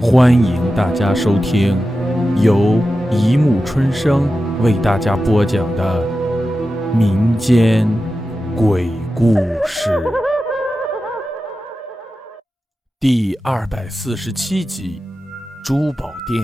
欢迎大家收听由一木春生为大家播讲的民间鬼故事第二百四十七集《珠宝店》。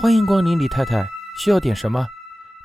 欢迎光临，李太太，需要点什么？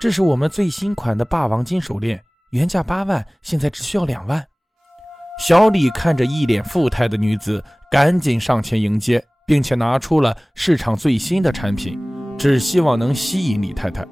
这是我们最新款的霸王金手链，原价八万，现在只需要两万。小李看着一脸富态的女子，赶紧上前迎接。并且拿出了市场最新的产品，只希望能吸引李太太。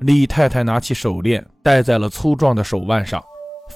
李太太拿起手链戴在了粗壮的手腕上，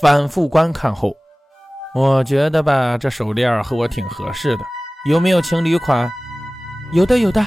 反复观看后，我觉得吧，这手链和我挺合适的。有没有情侣款？有的，有的。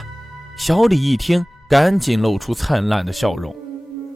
小李一听，赶紧露出灿烂的笑容，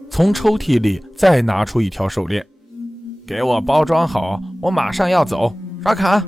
从抽屉里再拿出一条手链，给我包装好，我马上要走，刷卡。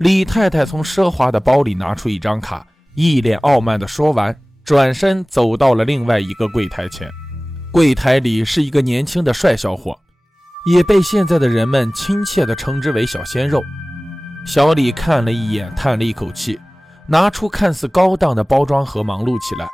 李太太从奢华的包里拿出一张卡，一脸傲慢地说完，转身走到了另外一个柜台前。柜台里是一个年轻的帅小伙，也被现在的人们亲切地称之为“小鲜肉”。小李看了一眼，叹了一口气，拿出看似高档的包装盒，忙碌起来。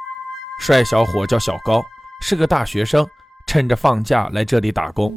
帅小伙叫小高，是个大学生，趁着放假来这里打工。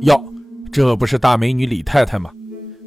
哟，这不是大美女李太太吗？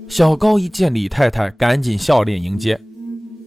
小高一见李太太，赶紧笑脸迎接。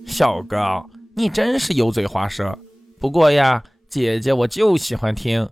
小高，你真是油嘴滑舌。不过呀，姐姐我就喜欢听。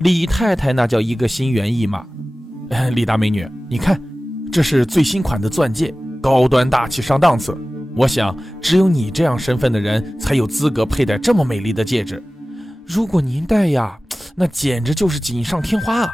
李太太那叫一个心猿意马。李大美女，你看，这是最新款的钻戒，高端大气上档次。我想，只有你这样身份的人才有资格佩戴这么美丽的戒指。如果您戴呀，那简直就是锦上添花啊！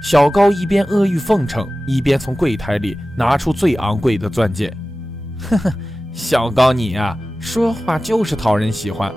小高一边阿谀奉承，一边从柜台里拿出最昂贵的钻戒。呵呵，小高你呀，说话就是讨人喜欢。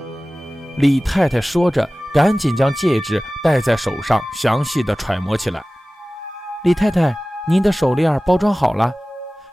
李太太说着，赶紧将戒指戴在手上，详细的揣摩起来。李太太，您的手链包装好了。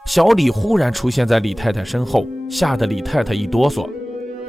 小李忽然出现在李太太身后，吓得李太太一哆嗦。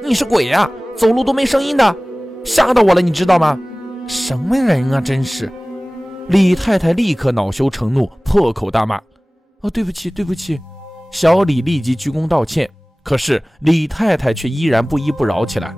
你是鬼呀？走路都没声音的，吓到我了，你知道吗？什么人啊，真是！李太太立刻恼羞成怒，破口大骂：“哦，对不起，对不起！”小李立即鞠躬道歉。可是李太太却依然不依不饶起来：“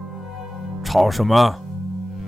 吵什么？”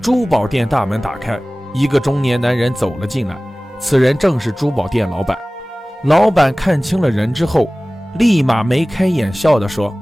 珠宝店大门打开，一个中年男人走了进来。此人正是珠宝店老板。老板看清了人之后，立马眉开眼笑地说：“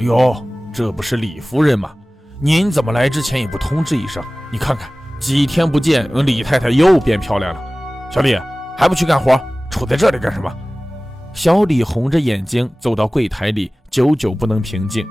哟，这不是李夫人吗？您怎么来之前也不通知一声？你看看。”几天不见，李太太又变漂亮了。小李还不去干活，杵在这里干什么？小李红着眼睛走到柜台里，久久不能平静，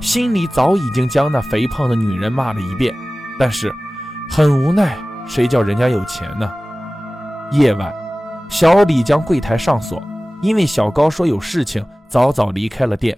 心里早已经将那肥胖的女人骂了一遍，但是很无奈，谁叫人家有钱呢？夜晚，小李将柜台上锁，因为小高说有事情，早早离开了店，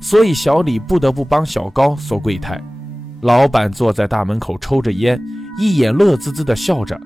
所以小李不得不帮小高锁柜台。老板坐在大门口抽着烟。一眼乐滋滋地笑着，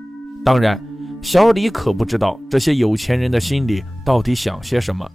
当然，小李可不知道这些有钱人的心里到底想些什么。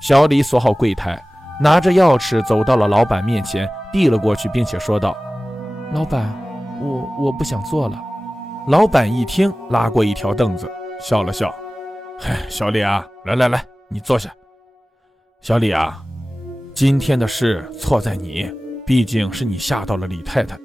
小李锁好柜台，拿着钥匙走到了老板面前，递了过去，并且说道：“老板，我我不想做了。”老板一听，拉过一条凳子，笑了笑：“嗨，小李啊，来来来，你坐下。小李啊，今天的事错在你，毕竟是你吓到了李太太。”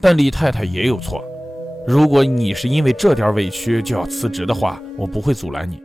但李太太也有错。如果你是因为这点委屈就要辞职的话，我不会阻拦你；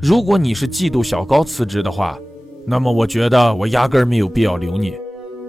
如果你是嫉妒小高辞职的话，那么我觉得我压根儿没有必要留你。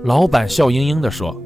老板笑盈盈地说：“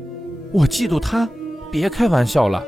我嫉妒他？别开玩笑了。”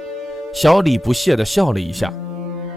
小李不屑地笑了一下：“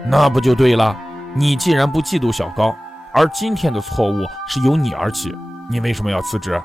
那不就对了？你既然不嫉妒小高，而今天的错误是由你而起，你为什么要辞职？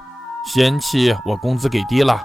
嫌弃我工资给低了？”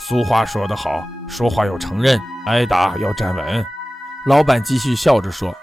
俗话说得好，说话要承认，挨打要站稳。老板继续笑着说：“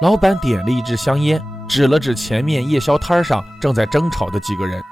老板点了一支香烟，指了指前面夜宵摊上正在争吵的几个人。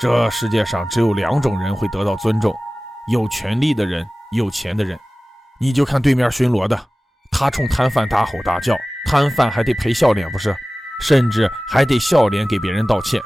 这世界上只有两种人会得到尊重：有权利的人，有钱的人。你就看对面巡逻的，他冲摊贩大吼大叫，摊贩还得赔笑脸，不是？甚至还得笑脸给别人道歉。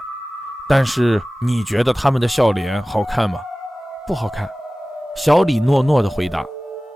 但是你觉得他们的笑脸好看吗？不好看。”小李诺诺地回答：“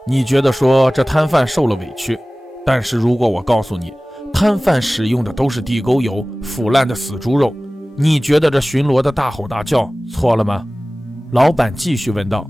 你觉得说这摊贩受了委屈，但是如果我告诉你，摊贩使用的都是地沟油、腐烂的死猪肉，你觉得这巡逻的大吼大叫错了吗？老板继续问道：“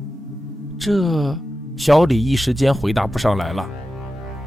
这……”小李一时间回答不上来了。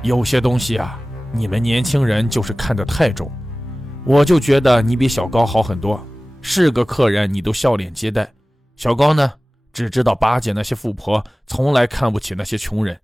有些东西啊，你们年轻人就是看得太重。我就觉得你比小高好很多，是个客人你都笑脸接待。小高呢，只知道巴结那些富婆，从来看不起那些穷人，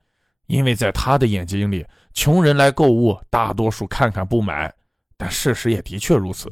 因为在他的眼睛里，穷人来购物，大多数看看不买。但事实也的确如此。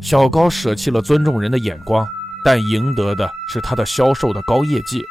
小高舍弃了尊重人的眼光，但赢得的是他的销售的高业绩，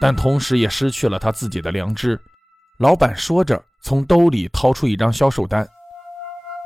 但同时也失去了他自己的良知。老板说着，从兜里掏出一张销售单：“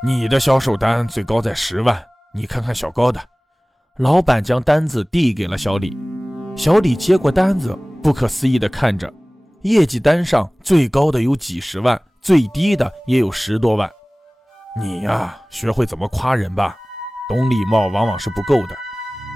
你的销售单最高在十万，你看看小高的。”老板将单子递给了小李，小李接过单子，不可思议地看着，业绩单上最高的有几十万，最低的也有十多万。你呀，学会怎么夸人吧。懂礼貌往往是不够的，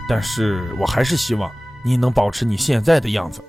但是我还是希望你能保持你现在的样子。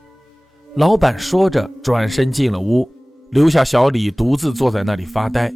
老板说着，转身进了屋，留下小李独自坐在那里发呆。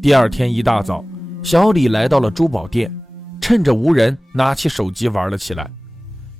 第二天一大早，小李来到了珠宝店，趁着无人，拿起手机玩了起来。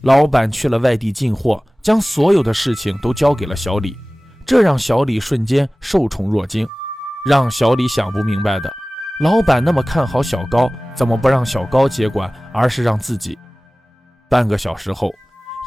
老板去了外地进货，将所有的事情都交给了小李，这让小李瞬间受宠若惊。让小李想不明白的。老板那么看好小高，怎么不让小高接管，而是让自己？半个小时后，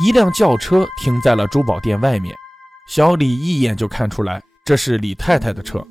一辆轿车停在了珠宝店外面。小李一眼就看出来，这是李太太的车。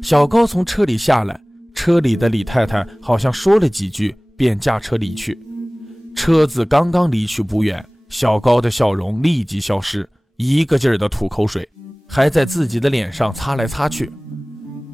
小高从车里下来，车里的李太太好像说了几句，便驾车离去。车子刚刚离去不远，小高的笑容立即消失，一个劲儿的吐口水，还在自己的脸上擦来擦去，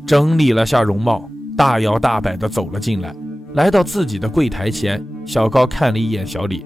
整理了下容貌。大摇大摆地走了进来，来到自己的柜台前。小高看了一眼小李，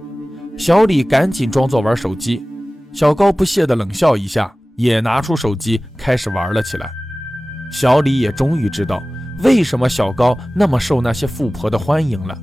小李赶紧装作玩手机。小高不屑地冷笑一下，也拿出手机开始玩了起来。小李也终于知道为什么小高那么受那些富婆的欢迎了。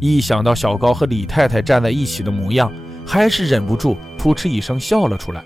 一想到小高和李太太站在一起的模样，还是忍不住扑哧一声笑了出来。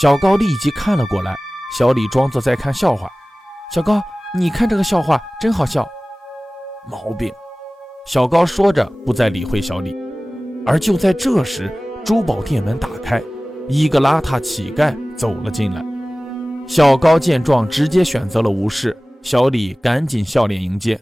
小高立即看了过来，小李装作在看笑话。小高。你看这个笑话真好笑，毛病。小高说着，不再理会小李。而就在这时，珠宝店门打开，一个邋遢乞丐走了进来。小高见状，直接选择了无视。小李赶紧笑脸迎接：“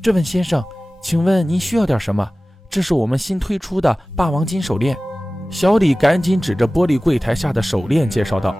这位先生，请问您需要点什么？这是我们新推出的霸王金手链。”小李赶紧指着玻璃柜台下的手链介绍道。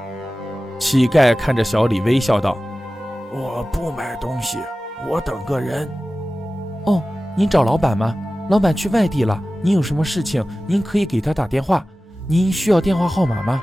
乞丐看着小李，微笑道。我不买东西，我等个人。哦，您找老板吗？老板去外地了。您有什么事情，您可以给他打电话。您需要电话号码吗？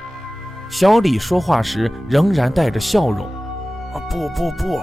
小李说话时仍然带着笑容。啊，不不不，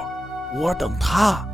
我等他。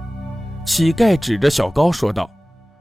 乞丐指着小高说道。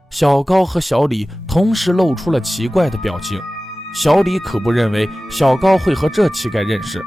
小高和小李同时露出了奇怪的表情。小李可不认为小高会和这乞丐认识。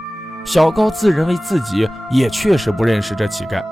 小高自认为自己也确实不认识这乞丐，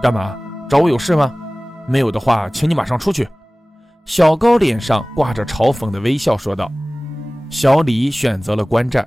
干嘛找我有事吗？没有的话，请你马上出去。小高脸上挂着嘲讽的微笑说道。小李选择了观战，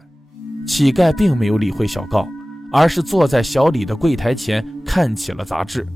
乞丐并没有理会小高，而是坐在小李的柜台前看起了杂志。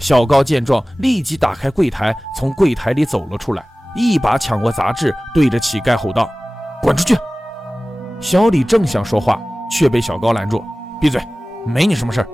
小高见状，立即打开柜台，从柜台里走了出来，一把抢过杂志，对着乞丐吼道：“滚出去！”小李正想说话。却被小高拦住，闭嘴，没你什么事儿。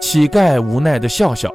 乞丐无奈地笑笑，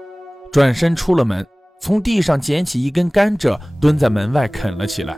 转身出了门，从地上捡起一根甘蔗，蹲在门外啃了起来。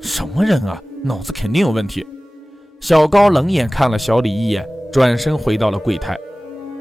什么人啊，脑子肯定有问题。小高冷眼看了小李一眼，转身回到了柜台。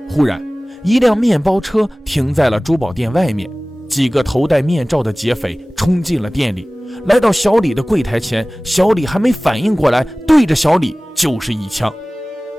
忽然，一辆面包车停在了珠宝店外面，几个头戴面罩的劫匪冲进了店里，来到小李的柜台前。小李还没反应过来，对着小李就是一枪。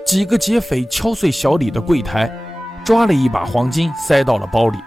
几个劫匪敲碎小李的柜台，抓了一把黄金塞到了包里。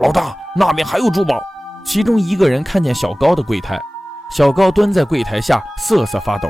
老大，那边还有珠宝。其中一个人看见小高的柜台，小高蹲在柜台下瑟瑟发抖。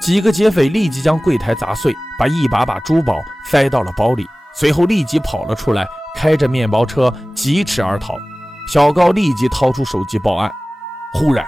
几个劫匪立即将柜台砸碎，把一把把珠宝塞到了包里，随后立即跑了出来，开着面包车疾驰而逃。小高立即掏出手机报案。忽然，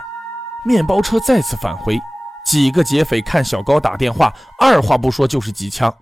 面包车再次返回。几个劫匪看小高打电话，二话不说就是几枪，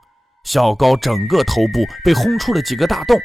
小高整个头部被轰出了几个大洞。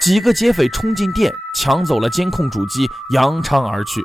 几个劫匪冲进店，抢走了监控主机，扬长而去。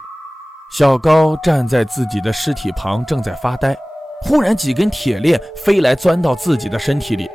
小高站在自己的尸体旁，正在发呆。忽然几根铁链飞来，钻到自己的身体里。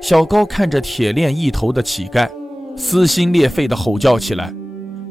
小高看着铁链一头的乞丐，撕心裂肺地吼叫起来。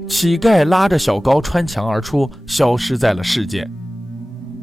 乞丐拉着小高穿墙而出，消失在了世界。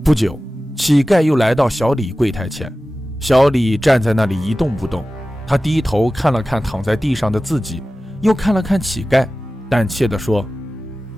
不久，乞丐又来到小李柜台前，小李站在那里一动不动。他低头看了看躺在地上的自己，又看了看乞丐，胆怯地说：“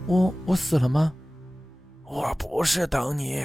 我我死了吗？”“我不是等你。”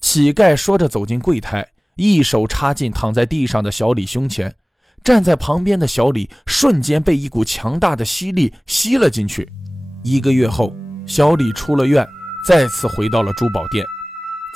乞丐说着走进柜台，一手插进躺在地上的小李胸前。站在旁边的小李瞬间被一股强大的吸力吸了进去。一个月后，小李出了院，再次回到了珠宝店。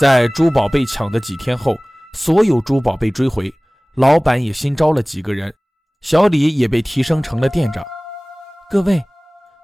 在珠宝被抢的几天后，所有珠宝被追回，老板也新招了几个人，小李也被提升成了店长。各位，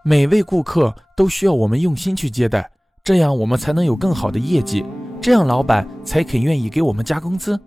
每位顾客都需要我们用心去接待，这样我们才能有更好的业绩，这样老板才肯愿意给我们加工资。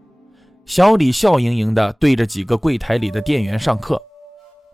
小李笑盈盈地对着几个柜台里的店员上课。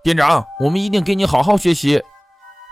店长，我们一定给你好好学习。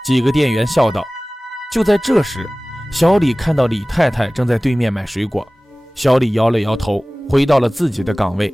几个店员笑道。就在这时，小李看到李太太正在对面买水果。小李摇了摇头，回到了自己的岗位，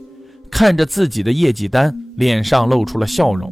看着自己的业绩单，脸上露出了笑容。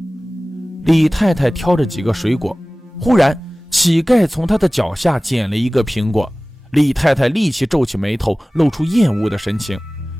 李太太挑着几个水果，忽然，乞丐从她的脚下捡了一个苹果。李太太立即皱起眉头，露出厌恶的神情，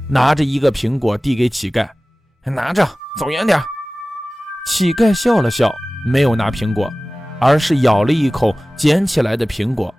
拿着一个苹果递给乞丐：“拿着，走远点。”乞丐笑了笑，没有拿苹果。而是咬了一口捡起来的苹果。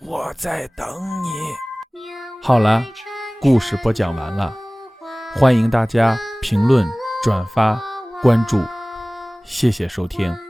我在等你。好了，故事播讲完了，欢迎大家评论、转发、关注，谢谢收听。